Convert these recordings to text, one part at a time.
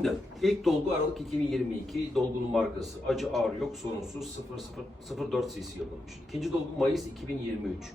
Şimdi ilk dolgu Aralık 2022. Dolgunun markası acı ağrı yok sorunsuz 004 cc yapılmış. İkinci dolgu Mayıs 2023.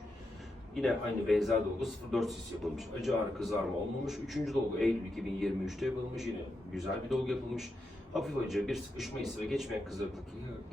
Yine aynı benzer dolgu 04 cc yapılmış. Acı ağrı kızarma olmamış. Üçüncü dolgu Eylül 2023'te yapılmış. Yine güzel bir dolgu yapılmış. Hafif acı, bir sıkışma hissi ve geçmeyen kızarıklık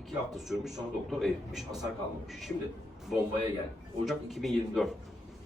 iki- hafta sürmüş. Sonra doktor eritmiş, hasar kalmamış. Şimdi bombaya gel. Ocak 2024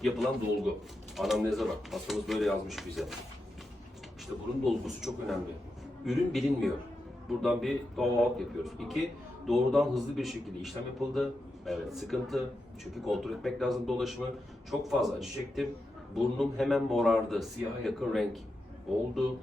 yapılan dolgu. Anamneze bak. Hastamız böyle yazmış bize. İşte burun dolgusu çok önemli. Ürün bilinmiyor. Buradan bir doğal yapıyoruz. İki, doğrudan hızlı bir şekilde işlem yapıldı. Evet, sıkıntı. Çünkü kontrol etmek lazım dolaşımı. Çok fazla acı çektim. Burnum hemen morardı. Siyaha yakın renk oldu.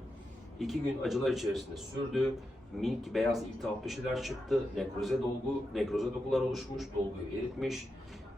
İki gün acılar içerisinde sürdü. Minik beyaz iltihaplı şeyler çıktı. Nekroze dolgu, nekroze dokular oluşmuş. Dolguyu eritmiş.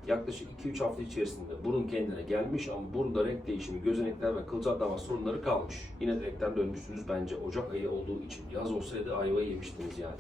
Yaklaşık 2-3 hafta içerisinde burun kendine gelmiş ama burunda renk değişimi, gözenekler ve kılcal damar sorunları kalmış. Yine renkten dönmüşsünüz bence Ocak ayı olduğu için. Yaz olsaydı ayvayı yemiştiniz yani.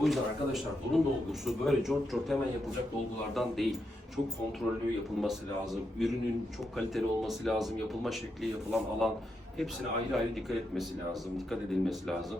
O yüzden arkadaşlar burun dolgusu böyle cort cort hemen yapılacak dolgulardan değil. Çok kontrollü yapılması lazım. Ürünün çok kaliteli olması lazım. Yapılma şekli, yapılan alan hepsine ayrı ayrı dikkat etmesi lazım. Dikkat edilmesi lazım.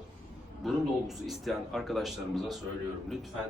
Burun dolgusu isteyen arkadaşlarımıza söylüyorum. Lütfen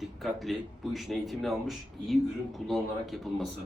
dikkatli, bu işin eğitimini almış, iyi ürün kullanılarak yapılması